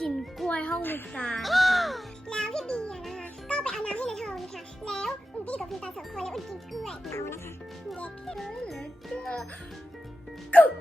กินกล้วยห้องมุกานะคะแล้วพี่เบียร์นะคะ ก็ไปเอาน้ำให้นายทองนะคะแล้วอุ่นก็อยู่กับคุณตาสองคนแล้วอุ่นกินกล้วยเอานะคะเด็กแล้วก็กึ๊บ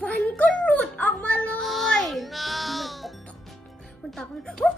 ฟันก็หลุดออกมาเลยคุณตาก็เลยโอ๊ะ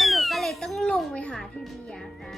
สนุกก็เลยต้องลงไปหาพี่เบียร์ค่ะ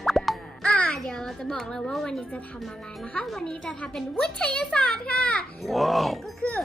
อ่าเดี๋ยวเราจะบอกเลยว่าวันนี้จะทำอะไรนะคะ วันนี้จะทำเป็นวิทยาศาสตร์ค่ะว้าวก็คือ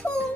ถุง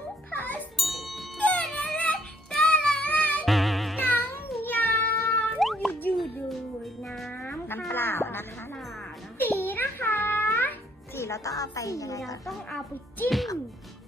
ต้องเอาไปสียังไงเราก่อนต้องเอาไปจิ้ม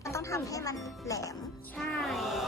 มันต้องทำให้มันแหลม ใช่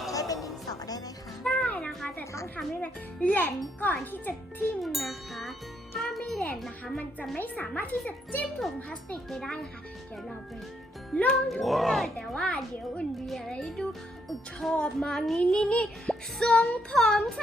ใช้เป็นดินสอได้ไหมคะ ได้นะคะ แต่ต้องทำให้มันแหลมก่อนที่จะจิ้มนะคะ ถ้าไม่แหลมนะคะ มันจะไม่สามารถที่จะจิ้มถุงพลาสติกไปได้นะคะ เดี๋ยวเราไปลองดูกันเลยแต่ว่าเดี๋ยวอุ่นเบียร์ให้ดูอุ่นชอบมากนี่นี่นี่ทรงผมส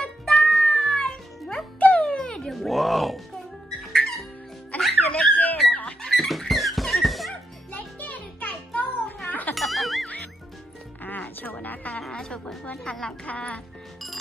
โชว์นะคะ โชว์เพื่อนๆทันหลังค่ะ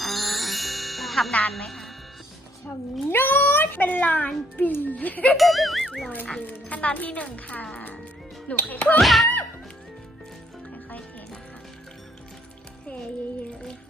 อ่าทำนานไหมคะทำโน้ตเป็นล้านปีรออะดูนะขั้นตอนที่หนึ่งค่ะ หนูเคยทำค่อยๆเทนะคะ เทเยอะๆเลยค่ะ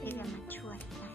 พี่เบียร์เดี๋ยวพี่จะมาช่วยนะ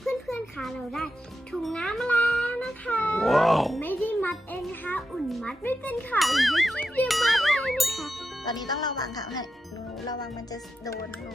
เพื่อนๆคะเราได้ถุงน้ำมาแล้วนะคะว้าวไม่ได้มัดเองนะคะ อุ่นมัดไม่เป็นค่ะอุ่นให้พี่เบียร์มัดให้นะคะตอนนี้ต้องระวังค่ะเนี่ยหนูระวังมันจะโดนหนู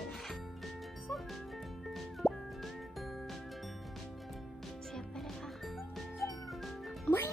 เสียบไปเลยค่ะไม่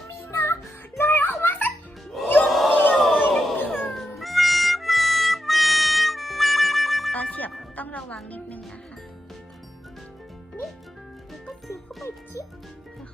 ไปจิ๊บ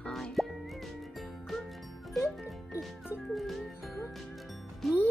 ค่อยจิ๊บอีกจิ๊บนึงนะคะนี่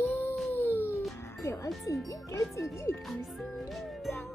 ๆเดี๋ยวเอาสีอีกเอาสีอีกเอาสีเหลือง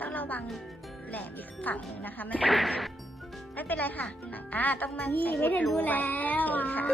ต้องระวังแหลมอีกฝั่งหนึ่งนะคะไม่ไม่เป็นไรค่ะอ่าต้องมันนี่ใส่ไม่ได้อุรู้ไแล้วโออะเคค่ะ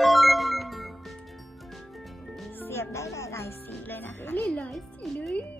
เสียบได้หลายๆสีเลยนะคะนี่หลายสีเลย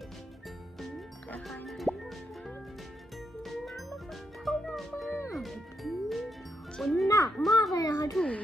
ถุง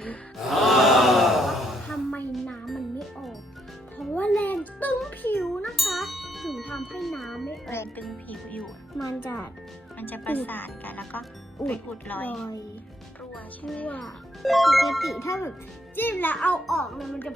ทำไมน้ำมันไม่ออก เพราะว่าแรงตึงผิวนะคะ ถึงทำให้น้ำไม่อแรอก งตึงผิวอยู่มันจะมันจะประสานกันแล้วก็อุไปดอุดรรออยยรั่วใช่ไหมชั่วคะปกติถ้าแบบจิ้มแล้วเอาออกเลยมันจะ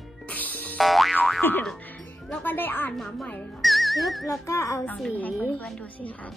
แล้วก็ได้อ่านน้ำใหม่เลยค่ะปึ๊บแล้วก็เอาลองสีดึงให้เพื่อนๆดูสิคะ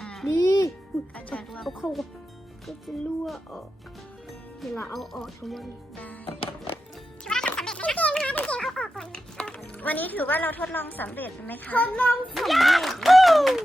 อ่านี่ก็จะรั่วเอาเข้าก็จะรั่วออก เวลาเอาออกทั้งหมดได้พี่เจมส์นะคะพี่เจมส์เอาออกก่อนนะวันนี้ถือว่าเราทดลองสำเร็จไหมคะทดลองสำเร็จ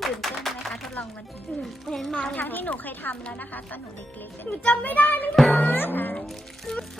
ตื่นเต้นไหมคะทดลองวันนี้ตื่นเต้นมากเลยทั้งค่ะที่หนูเคยทำแล้วนะคะ ตอนหนูเล็กๆเลยหนูจำไม่ได้นะคะใช่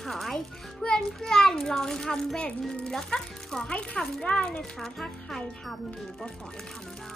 ขอให้เพื่อนเพื่อนๆลองทำแบบนี้แล้วก็ขอให้ทำได้นะคะ ถ้าใครทำอยู่ก็ขอให้ทำได้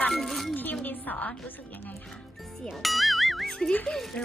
ตอนทีมดินสอรู้สึกยังไงคะ เสียว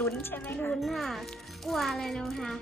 ลุ้นใช่ไหมคะลุ้นค่ะ กลัวอะไรนะคะ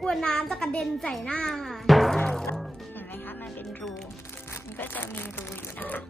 กลัวน้ำจะกระเด็นใส่หน้าค่ะ เห็นไหมคะ มันเป็นรู มันก็จะมีรูอยู่นะคะ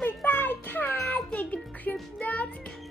บ๊ายบายค่ะเจอกันคลิปหน้าค่ะ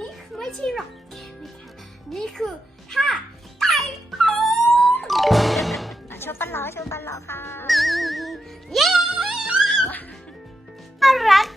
นี่คือไม่ใช่หรอกแกนนะคะนี่คือ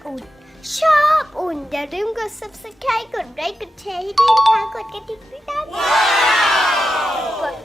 อุ่น ชอบอุ่น อย่าลืมกด subscribe กดไลค์กดแชร์ให้ด้วยนะคะ กดกระดิ่งด้วยนะกด